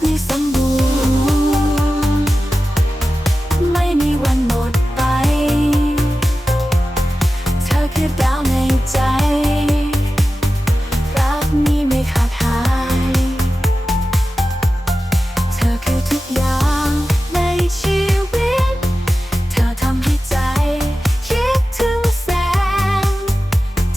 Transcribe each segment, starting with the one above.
Let me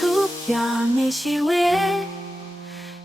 ทุกอย่างในชีวิต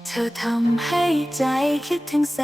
เธอทำให้ใจคิดถึงแส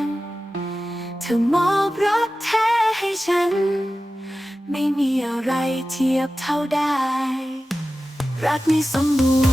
ง เธอมอบรักแท้ให้ฉัน ไม่มีอะไรเทียบเท่าได้ รักนี้สมบูร